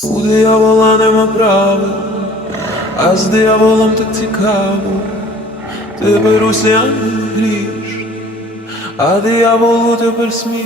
У диявола нема права, а з дияволом так цікаво. Тепер уся гріш, а дияволу тепер сміш.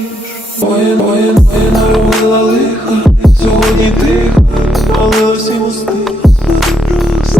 Моє, моє, моє наробила лиха, сьогодні тихо, спалилась і мости.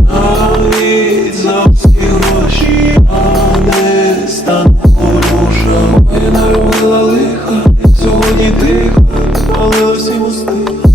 Навіть за всі гроші, а не стану поруша. Моє наробила лиха, сьогодні тихо, спалилась і мости.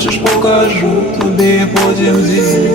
Хочеш покажу тобі потім зі.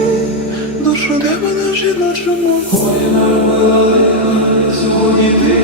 Душу де мене вже чому Ой, наробила лиха, сьогодні ти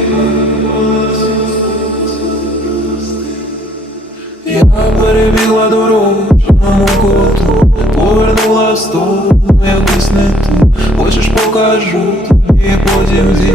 Я перебігла дорогу чорному коту, повернула в сторону якусь не ту. Хочеш покажу тобі потім зі.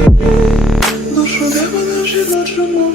Душу де мене вже чому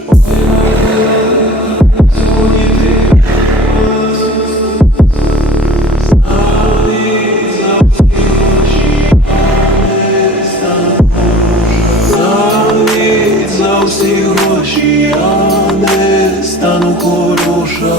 душа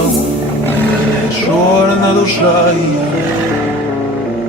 чорна душа є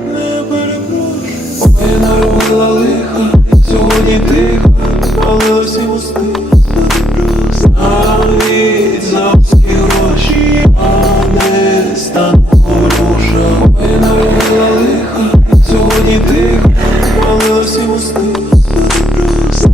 я не перепрошую. Ой, наробила лиха, сьогодні тихо, палилася мости, навіть за всі гроші, а не стану хороша. Ой, наробила лиха, сьогодні тихо, палилася мости,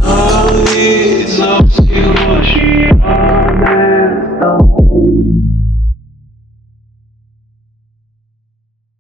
навіть за всі гроші